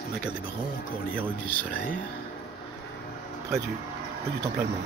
C'est encore les du Soleil, près du, près du Temple allemand.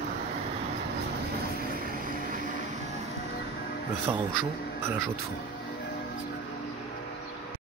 Le phare chaud à la chaux de fond.